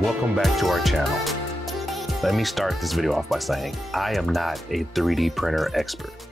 Welcome back to our channel. Let me start this video off by saying I am not a 3D printer expert.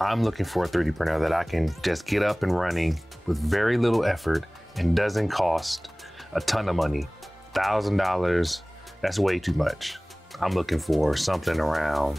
I'm looking for a 3D printer that I can just get up and running with very little effort and doesn't cost a ton of money. $1,000, that's way too much. I'm looking for something around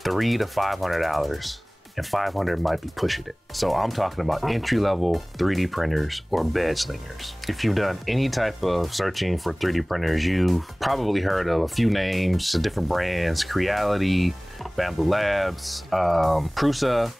three to $500 and 500 might be pushing it. So I'm talking about entry level 3D printers or bed slingers. If you've done any type of searching for 3D printers, you've probably heard of a few names, different brands, Creality, Bambu Labs, um, Prusa,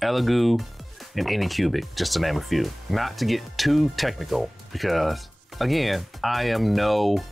Elegoo, and Anycubic, just to name a few. Not to get too technical, because again, I am no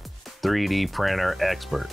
3D printer expert.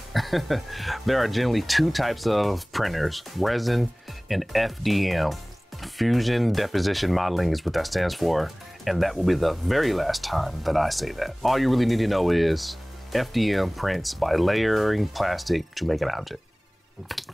there are generally two types of printers, resin and FDM. Fusion Deposition Modeling is what that stands for, and that will be the very last time that I say that. All you really need to know is FDM prints by layering plastic to make an object.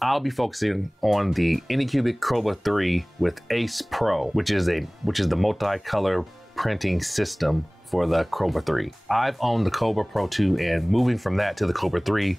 I'll be focusing on the Anycubic Kobra 3 with Ace Pro, which is a which is the multicolor printing system for the Kobra 3. I've owned the Kobra Pro 2 and moving from that to the Kobra 3,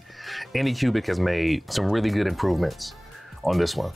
Anycubic has made some really good improvements on this one.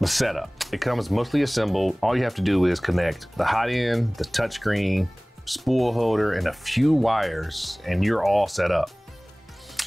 The setup, it comes mostly assembled. All you have to do is connect the hot end, the touchscreen, spool holder, and a few wires, and you're all set up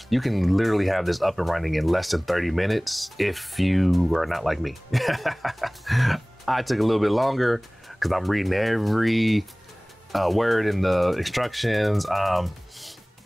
you can literally have this up and running in less than 30 minutes if you are not like me. I took a little bit longer because I'm reading every uh, word in the instructions. Um,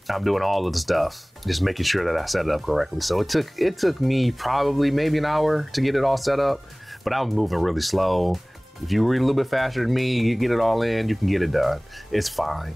I'm doing all of the stuff, just making sure that I set it up correctly. So it took it took me probably maybe an hour to get it all set up, but I was moving really slow. If you read a little bit faster than me, you get it all in, you can get it done. It's fine.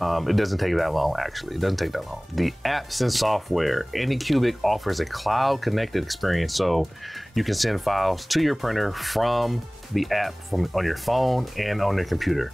Um, it doesn't take that long, actually. It doesn't take that long. The apps and software, Anycubic offers a cloud connected experience. So you can send files to your printer from the app from on your phone and on your computer.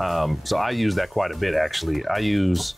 Um, so I use that quite a bit, actually. I use,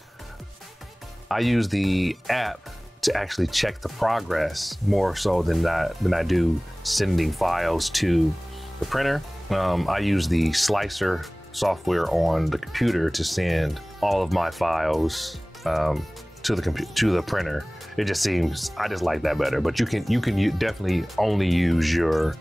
I use the app to actually check the progress more so than that than I do sending files to the printer. Um, I use the slicer software on the computer to send all of my files um, to the to the printer. It just seems I just like that better. But you can you can definitely only use your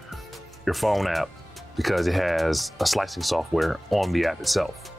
your phone app because it has a slicing software on the app itself.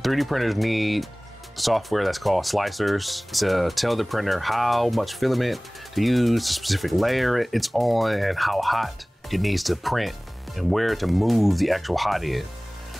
3D printers need software that's called slicers to tell the printer how much filament to use, the specific layer it's on, and how hot it needs to print and where to move the actual hot end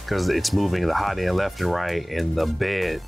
because it's moving the hot end left and right and the bed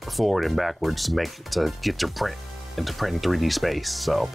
forward and backwards to make to get to print and to print in 3D space. So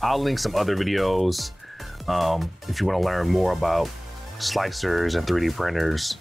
I'll link some other videos um, if you want to learn more about slicers and 3D printers.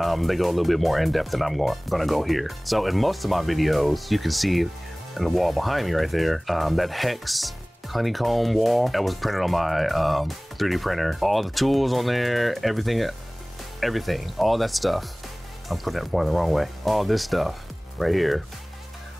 Um, they go a little bit more in depth than I'm going, to go here. So in most of my videos, you can see in the wall behind me right there, um, that hex honeycomb wall that was printed on my 3D um, printer. All the tools on there, everything everything, all that stuff. I'm putting it going the wrong way. All this stuff right here.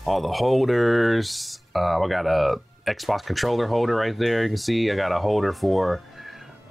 All the holders. Um, I got a Xbox controller holder right there. You can see I got a holder for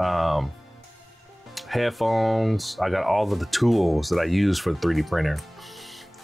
um, headphones. I got all of the tools that I use for the 3D printer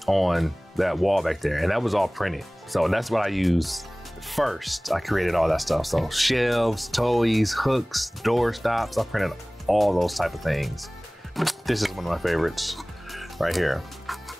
on that wall back there. And that was all printed. So that's what I use first. I created all that stuff. So shelves, toys, hooks, door stops. I printed all those type of things. This is one of my favorites right here.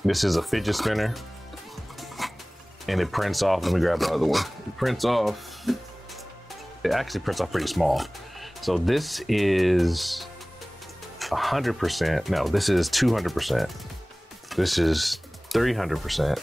This is a fidget spinner and it prints off. Let me grab the other one. It prints off. It actually prints off pretty small. So this is 100%. No, this is 200%. This is 300%.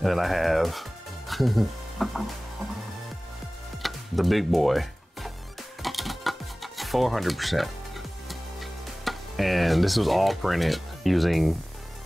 And then I have the big boy, 400%. And this was all printed using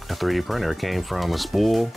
a 3D printer. It came from a spool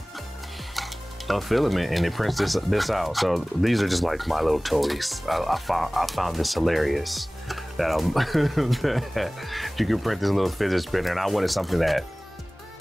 of filament and it prints this this out. So these are just like my little toys. I, I found I found this hilarious that, um, that you could print this little fidget spinner and I wanted something that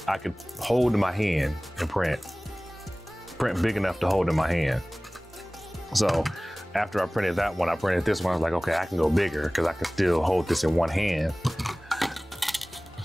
I could hold in my hand and print. Print big enough to hold in my hand. So after I printed that one, I printed this one. I was like, okay, I can go bigger because I can still hold this in one hand.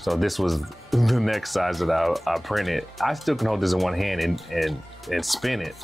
So this was the next size that I, I printed. I still can hold this in one hand and, and, and spin it.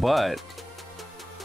But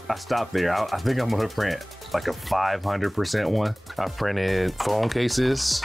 I stopped there. I, I think I'm gonna print like a 500% one. I printed phone cases.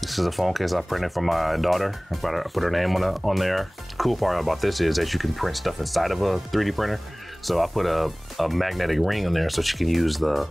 This is a phone case I printed for my daughter. I put her, I put her name on, a, on there. Cool part about this is that you can print stuff inside of a 3D printer. So I put a, a magnetic ring on there so she can use the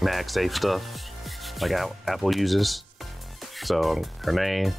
MagSafe stuff like Apple uses. So her name,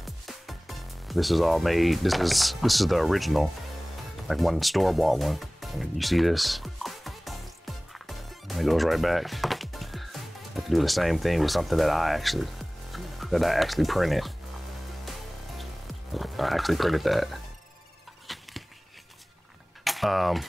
this is all made, this is this is the original, like one store-bought one. You see this? It goes right back. I can do the same thing with something that I actually that I actually printed. I actually printed that. Um,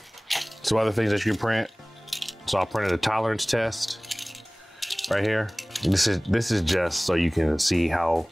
so other things that you can print. So I printed a tolerance test right here. This is this is just so you can see how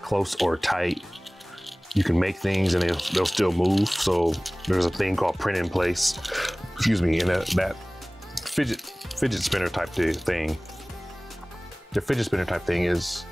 close or tight you can make things and they'll, they'll still move. So there's a thing called print in place, excuse me, and that, that fidget fidget spinner type thing. The fidget spinner type thing is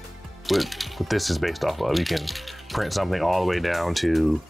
what, what this is based off of. You can print something all the way down to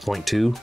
0.2,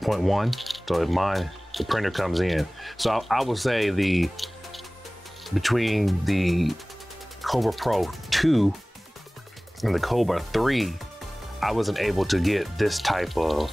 0.1. So if mine, the printer comes in. So I, I would say the, between the Kobra Pro 2 and the Kobra 3, I wasn't able to get this type of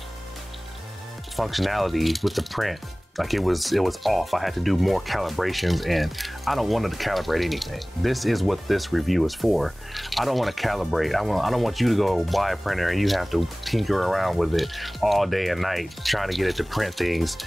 functionality with the print. Like it was, it was off. I had to do more calibrations and I don't want to calibrate anything. This is what this review is for. I don't want to calibrate. I want, I don't want you to go buy a printer and you have to tinker around with it all day and night trying to get it to print things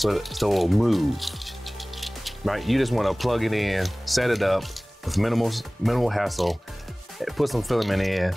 so, so it'll move, right? You just want to plug it in, set it up with minimal, minimal hassle, put some filament in,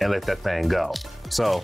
and let that thing go. So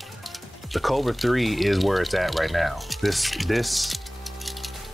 the Kobra 3 is where it's at right now. This, this,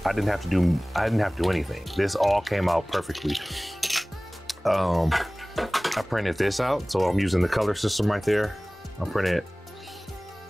I didn't have to do, I didn't have to do anything. This all came out perfectly. Um, I printed this out, so I'm using the color system right there. I printed,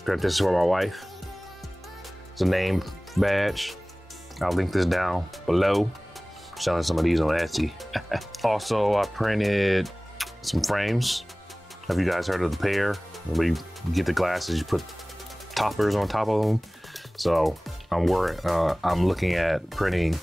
print this for my wife. It's a name badge. I'll link this down below. selling some of these on Etsy. also, I printed some frames have you guys heard of the pair? We get the glasses, you put toppers on top of them. So I'm worried, uh, I'm looking at printing.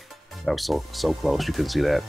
That was so so close, you couldn't see that.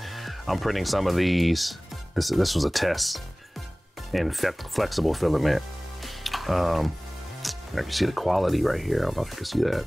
I'm printing some of these. This this was a test in flexible filament. Um, I can see the quality right here. I don't know if you can see that.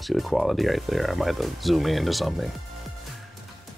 See the quality right there. I might have to zoom in to something.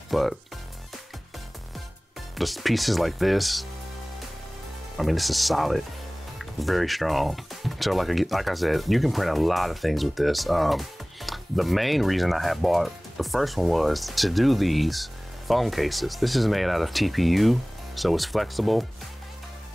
But just pieces like this, I mean, this is solid, very strong. So like, like I said, you can print a lot of things with this. Um, the main reason I had bought the first one was to do these phone cases. This is made out of TPU, so it's flexible.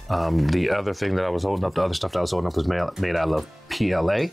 Um, the other thing that I was holding up, the other stuff that I was holding up was made, made out of PLA.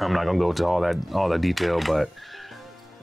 I'm not gonna go into all that all that detail, but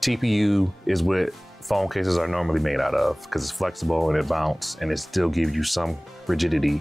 TPU is what phone cases are normally made out of because it's flexible and it bounces and it still gives you some rigidity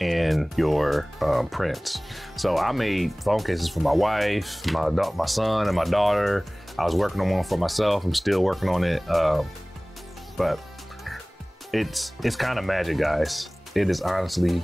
in your um, prints. So I made phone cases for my wife, my my son, and my daughter. I was working on one for myself. I'm still working on it, uh, but it's it's kind of magic, guys. It is honestly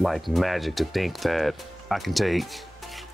like magic to think that I can take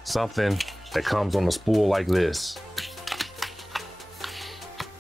something that comes on a spool like this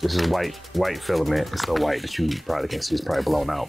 this is white white filament. It's so white that you probably can't see. It's probably blown out.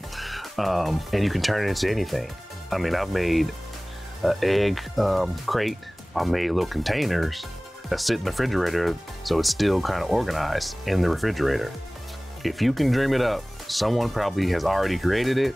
Um, and you can turn it into anything. I mean, I've made an egg um, crate. I made little containers that sit in the refrigerator, so it's still kind of organized in the refrigerator. If you can dream it up, someone probably has already created it,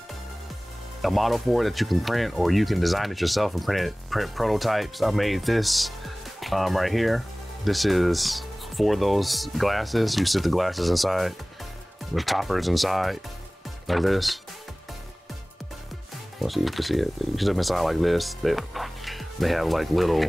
a model for it that you can print, or you can design it yourself and print it, print prototypes. I made this um, right here. This is for those glasses. You sit the glasses inside, the toppers inside, like this. See, you can see it. You sit them inside like this. They, they have like little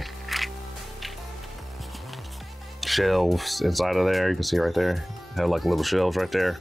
shelves inside of there. You can see right there. They have like little shelves right there.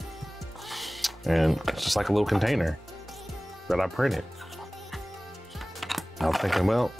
And it's just like a little container that I printed. I'm thinking, well,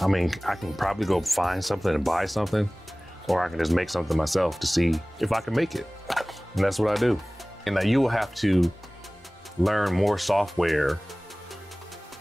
I mean, I can probably go find something and buy something or I can just make something myself to see if I can make it. And that's what I do. And that you will have to learn more software,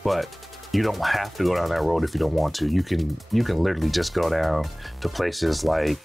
but you don't have to go down that road if you don't want to. You can you can literally just go down to places like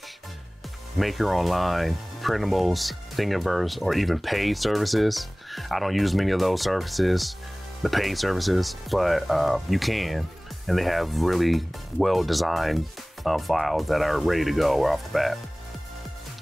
Maker Online, Printables, Thingiverse, or even paid services. I don't use many of those services, the paid services, but uh, you can, and they have really well designed uh, files that are ready to go off the bat.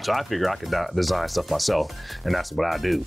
So I figure I could design stuff myself, and that's what I do.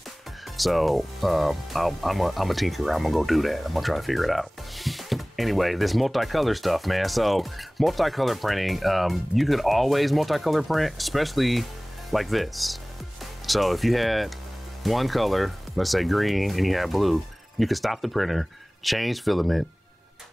So um, i am a, I'm a tinkerer. I'm gonna go do that. I'm gonna try to figure it out. Anyway, this multicolor stuff, man. So multicolor printing, um, you could always multicolor print, especially like this. So if you had one color, let's say green, and you have blue, you could stop the printer, change filament,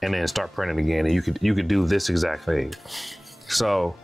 and then start printing again. And you could you could do this exact thing. So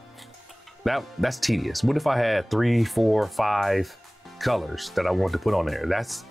that that's tedious. What if I had three, four, five colors that I want to put on there? That's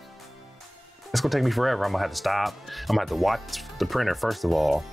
it's gonna take me forever. I'm gonna have to stop. I'm gonna have to watch the printer first of all,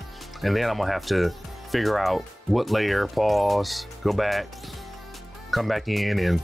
and then I'm gonna have to figure out what layer, pause, go back, come back in and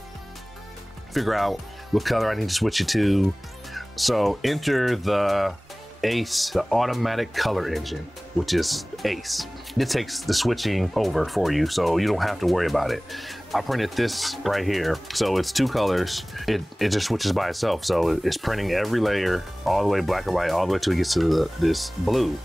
figure out what color I need to switch it to. So enter the ACE, the automatic color engine, which is ACE. It takes the switching over for you, so you don't have to worry about it. I printed this right here. So it's two colors. It, it just switches by itself. So it's printing every layer all the way black and white, all the way till it gets to the, this blue.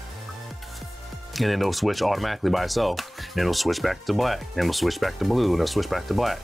And then it'll switch automatically by itself. And it'll switch back to black. And it'll switch back to blue. And it'll switch back to black.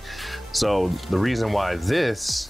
So the reason why this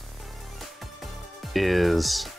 is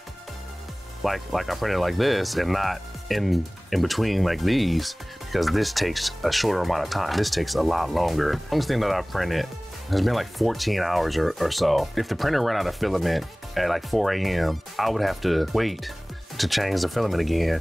like like I printed like this and not in in between like these because this takes a shorter amount of time. This takes a lot longer. The longest thing that I've printed has been like 14 hours or, or so. If the printer ran out of filament at like 4 a.m., I would have to wait to change the filament again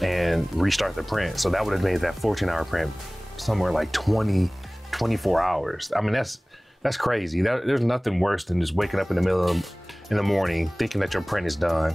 and restart the print. So that would have made that 14 hour print somewhere like 20, 24 hours. I mean, that's that's crazy. That, there's nothing worse than just waking up in the middle of in the morning thinking that your print is done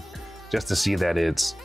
just to see that it's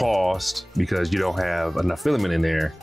paused because you don't have enough filament in there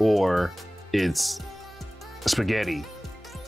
or it's spaghetti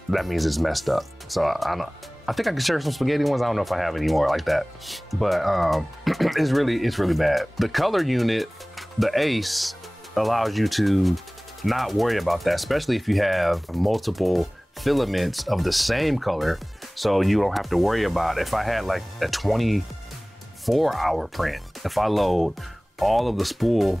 that means it's messed up. So I, I don't. I think I can share some spaghetti ones. I don't know if I have any more like that, but um, it's really it's really bad. The color unit, the ACE, allows you to not worry about that, especially if you have multiple filaments of the same color. So you don't have to worry about if I had like a 24 hour print, if I load all of the spool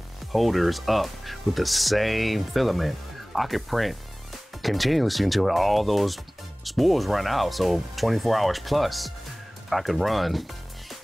holders up with the same filament, I could print continuously until all those spools run out. So 24 hours plus, I could run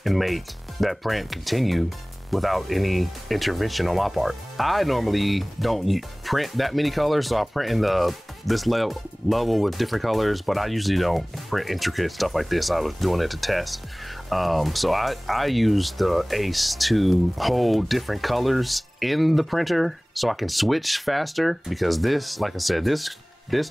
and make that print continue without any intervention on my part. I normally don't print that many colors, so I print in the this level level with different colors, but I usually don't print intricate stuff like this. I was doing it to test. Um, so I, I use the ACE to hold different colors in the printer so I can switch faster because this, like I said, this this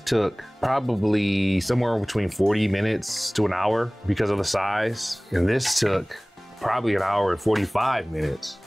took probably somewhere between 40 minutes to an hour because of the size. And this took probably an hour and 45 minutes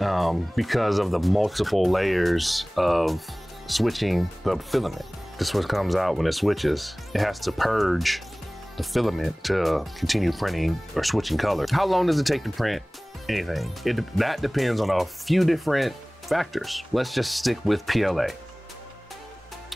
um, because of the multiple layers of switching the filament. This one comes out when it switches. It has to purge the filament to continue printing or switching color. How long does it take to print anything? It, that depends on a few different factors. Let's just stick with PLA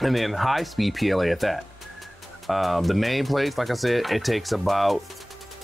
and then high speed PLA at that. Um, the nameplates, like I said, it takes about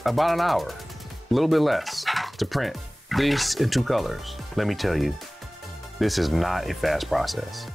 about an hour, a little bit less to print these in two colors. Let me tell you, this is not a fast process.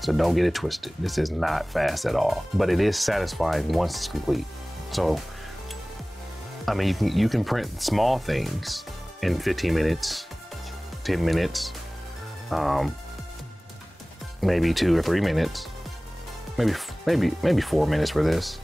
So don't get it twisted. This is not fast at all, but it is satisfying once it's complete. So, I mean, you can you can print small things in 15 minutes, 10 minutes, um, maybe two or three minutes maybe maybe maybe four minutes for this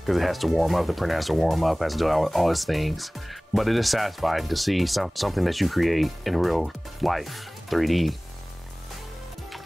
because it has to warm up. The printer has to warm up, has to do all, all its things. But it is satisfying to see some, something that you create in real life, 3D.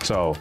So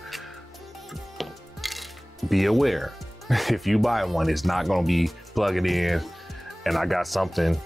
be aware. if you buy one, it's not going to be plug it in and I got something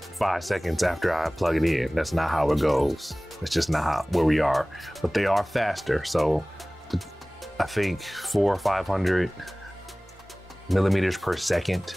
five seconds after I plug it in. That's not how it goes. It's just not how, where we are. But they are faster. So I think four or 500 millimeters per second.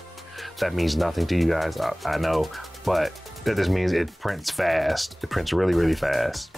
That means nothing to you guys, I, I know, but That just means it prints fast. It prints really, really fast.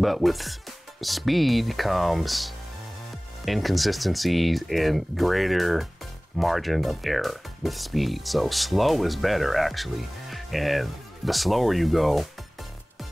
But with speed comes inconsistencies and greater margin of error with speed. So slow is better actually. And the slower you go,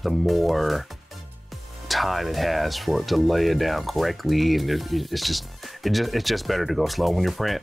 the more time it has for it to lay it down correctly. And it's just, it just, it's just better to go slow when you print.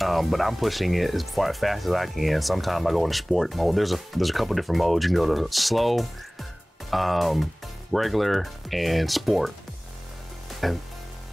Um, but I'm pushing it as far as fast as I can. Sometimes I go into sport mode. There's a there's a couple different modes. You can go to slow, um, regular, and sport. And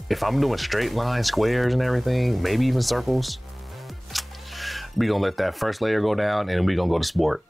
if I'm doing straight line, squares, and everything, maybe even circles, we gonna let that first layer go down, and we gonna go to sport.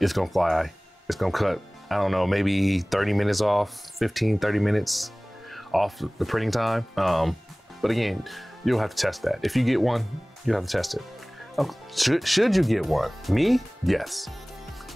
It's gonna fly. It's gonna cut. I don't know, maybe 30 minutes off, 15, 30 minutes off the printing time. Um, but again, you'll have to test that. If you get one, you have to test it. Should, should you get one? Me? Yes.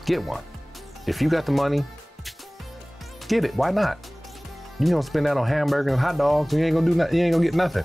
Get one. If you got the money, get it. Why not? You don't spend that on hamburgers and hot dogs, and you ain't gonna do nothing. You ain't gonna get nothing.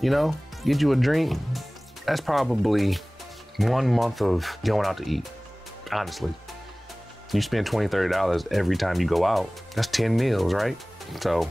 You know, get you a drink. That's probably one month of going out to eat. Honestly, you spend 20 $30 every time you go out. That's 10 meals, right? So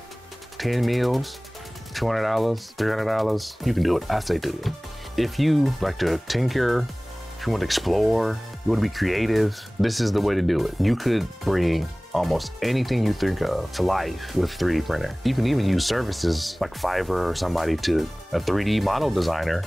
10 meals, $200, $300, you can do it. I say do it. If you like to tinker, if you want to explore, you want to be creative, this is the way to do it. You could bring almost anything you think of to life with 3D printer. You can even use services like Fiverr or somebody to a 3D model designer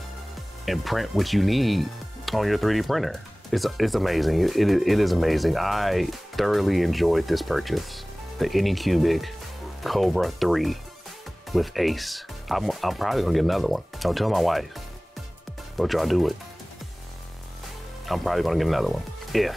and print what you need on your 3D printer. It's, it's amazing. It, it, it is amazing. I thoroughly enjoyed this purchase. The Anycubic Kobra 3 with Ace. I'm, I'm probably gonna get another one. I'll tell my wife. Don't y'all do it. I'm probably gonna get another one. If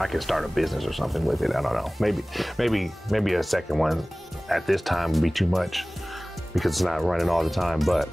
I can start a business or something with it. I don't know. Maybe, maybe, maybe a second one at this time would be too much because it's not running all the time, but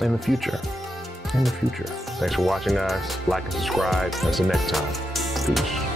in the future, in the future. Thanks for watching guys. Like and subscribe. Until next time. Peace.